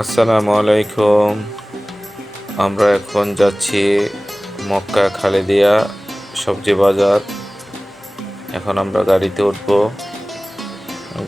আসসালামু আলাইকুম। আমরা এখন যাচ্ছি মক্কা খালেদিয়া সবজি বাজার। এখন আমরা গাড়িতে উঠব।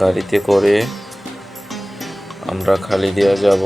গাড়িতে করে আমরা খালিদিয়া যাব।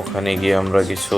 ওখানে গিয়ে আমরা কিছু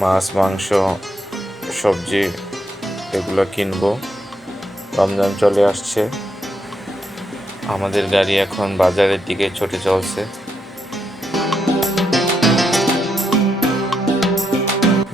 মাছ, মাংস, সবজি এগুলো কিনবো। রমজান চলে আসছে। আমাদের গাড়ি এখন বাজারের দিকে ছুটে চলছে।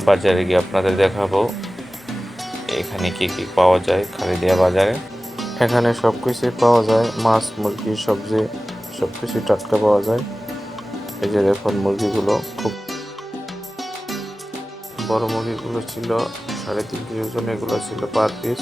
বাজারে গিয়ে আপনাদের দেখাবো, এখানে কি কি পাওয়া যায় খালিদিয়া বাজারে। এখানে সব কিছুই পাওয়া যায়, মাছ, মুরগি, সবজি, সব কিছুই টাটকা পাওয়া যায়। এই যে দেখুন মুরগিগুলো খুব বড় মুরগিগুলো ছিল, সাড়ে তিন কেজি ওজন এগুলো ছিল পার পিস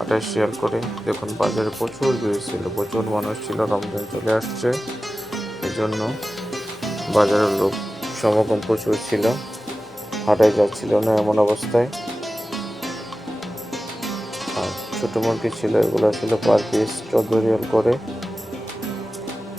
আঠাশ শেয়ার করে। দেখুন, বাজারে প্রচুর ভিড় ছিল, প্রচুর মানুষ ছিল, রমজান চলে আসছে। এই জন্য বাজারের লোক সমাগম প্রচুর ছিল, হাটাই যাচ্ছিল না এমন অবস্থায়। আর ছোটো মুরগি ছিল, এগুলো ছিল পার পিস চোদ্দ রিয়াল করে।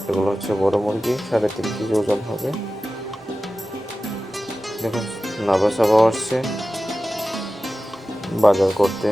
এগুলো হচ্ছে বড় মুরগি, সাড়ে তিন কেজি ওজন হবে। দেখুন নাবা আসছে বাজার করতে।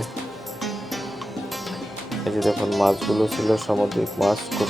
এই যে দেখুন, মাছগুলো ছিল সামুদ্রিক মাছ, খুব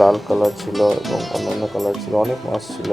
লাল কালার ছিল এবং অন্যান্য কালার ছিল, অনেক মাছ ছিল।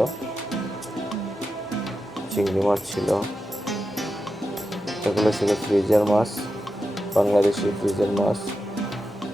চিংড়ি মাছ ছিল। এগুলো ছিল ফ্রিজের মাছ, বাংলাদেশি ফ্রিজের মাছ,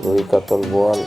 রুই, কাতল, বোয়াল,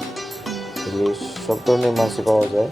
ইলিশ, সব ধরনের মাছই পাওয়া যায়।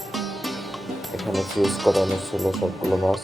এখানে ফ্রিজ করানো ছিল সবগুলো মাছ।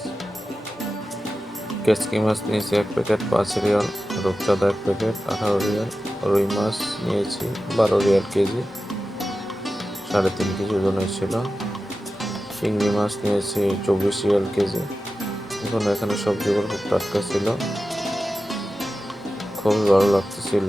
কেসকি মাছ নিয়েছি এক প্যাকেট, পাঁচ রিয়াল, রূপচাঁদা এক প্যাকেট, আঠারো রিয়াল। রুই মাছ নিয়েছি, বারো রিয়াল কেজি, সাড়ে তিন কেজি ওজন হয়েছিল চিংড়ি মাছ নিয়েছি চব্বিশ রিয়াল কেজি, এখন এখানে সবজিগুলো খুব টাটকা ছিল। খুবই ভালো লাগতেছিল।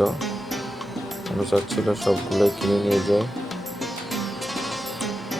আমি চাচ্ছিল সবগুলোই কিনে নিয়ে যাই।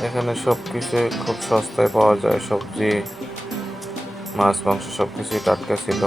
এখানে সব কিছুই খুব সস্তায় পাওয়া যায়, সবজি, মাছ, মাংস সব কিছুই টাটকা ছিল।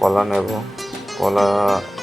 কলা নেব, কলা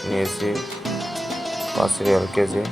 নিয়েছি, পাঁচ রিয়াল কেজি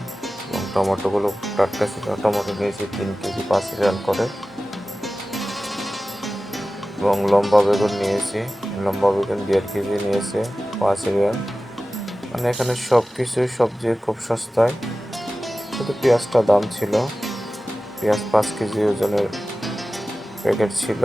এবং টমেটোগুলো টাটকা ছিল, টমেটো নিয়েছি তিন কেজি, পাঁচ রিয়াল করে। এবং লম্বা বেগুন নিয়েছি, লম্বা বেগুন দেড় কেজি নিয়েছে, পাঁচ রিয়াল। মানে এখানে সব কিছুই সবজি খুব সস্তায়। শুধু পেঁয়াজটা দাম ছিল, পেঁয়াজ পাঁচ কেজি ওজনের প্যাকেট ছিল,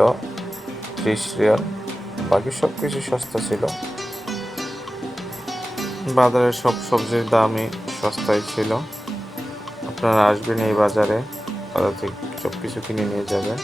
ত্রিশ রিয়াল। বাকি সব কিছু সস্তা ছিল। বাজারে সব সবজির দামই সস্তায় ছিল। আপনারা আসবেন এই বাজারে বাজার থেকে সব কিছু কিনে নিয়ে যাবেন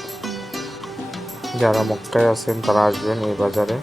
যারা মক্কায় আছেন, তারা আসবেন এই বাজারে।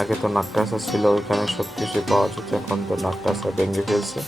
আগে তো নাকটাসা ছিল, ওইখানে সব কিছু পাওয়া যেত, এখন তো নাকটাসা ভেঙে ফেলছে।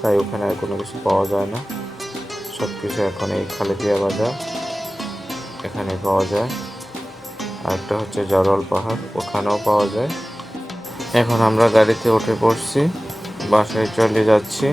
তাই ওখানে আর কোনো কিছু পাওয়া যায় না। সব কিছু এখন এই খালেদিয়া বাজার, এখানে পাওয়া যায়। আরেকটা হচ্ছে জরল পাহাড়, ওখানেও পাওয়া যায়। এখন আমরা গাড়িতে উঠে পড়ছি, বাসায় চলে যাচ্ছি।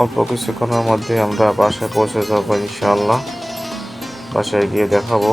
অল্প কিছুক্ষণের মধ্যে আমরা বাসায় পৌঁছে যাব ইনশাল্লাহ বাসায় গিয়ে দেখাবো,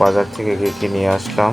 বাজার থেকে গিয়ে কিনে আসলাম।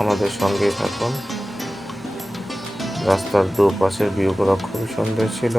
আমাদের সঙ্গেই থাকুন। রাস্তার দুপাশের ভিউগুলো খুবই সুন্দর ছিল।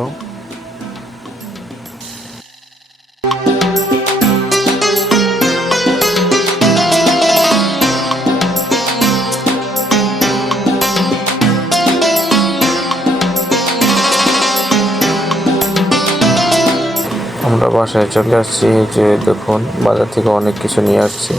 বাসায় চলে আসছি যে দেখুন, বাজার থেকে অনেক কিছু নিয়ে আসছি,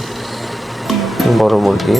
বড় মুরগি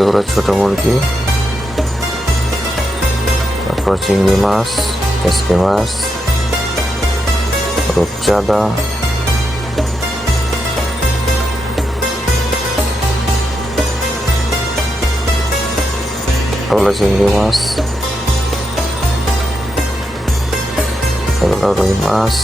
এগুলো ছোটো মুরগি, তারপর চিংড়ি মাছ কেসকি মাছ, রূপচাঁদা চিংড়ি মাছ এগুলো রুই মাছ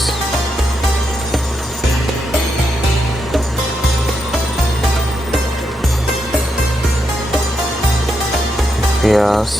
পেঁয়াজ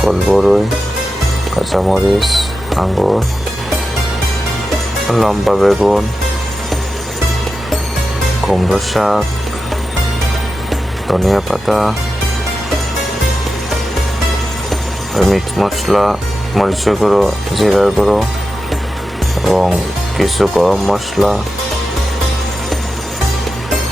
কলবরই কাঁচামরিচ আঙ্গুর লম্বা বেগুন কুমড়ো শাক ধনিয়া পাতা মিক্স মশলা মরিচের গুঁড়ো জিরার গুঁড়ো এবং কিছু গরম মশলা,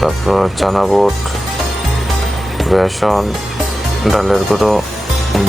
তারপর চানা বুট বেসন, ডালের গুঁড়ো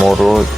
মরুচ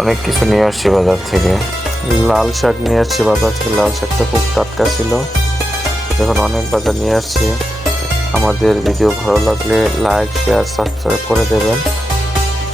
অনেক কিছু নিয়ে আসছি বাজার থেকে। লাল শাক নিয়ে আসছি বাজার থেকে। লাল শাকটা খুব টাটকা ছিল। দেখুন অনেক বাজার নিয়ে আসছি, আমাদের ভিডিও ভালো লাগলে লাইক শেয়ার সাবস্ক্রাইব করে দেবেন।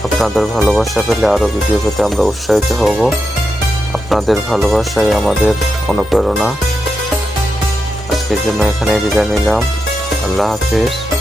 আপনাদের ভালোবাসা পেলে আরও ভিডিও পেতে আমরা উৎসাহিত হব। আপনাদের ভালোবাসাই আমাদের অনুপ্রেরণা। আজকের জন্য এখানে বিদায় নিলাম। আল্লাহ হাফিজ।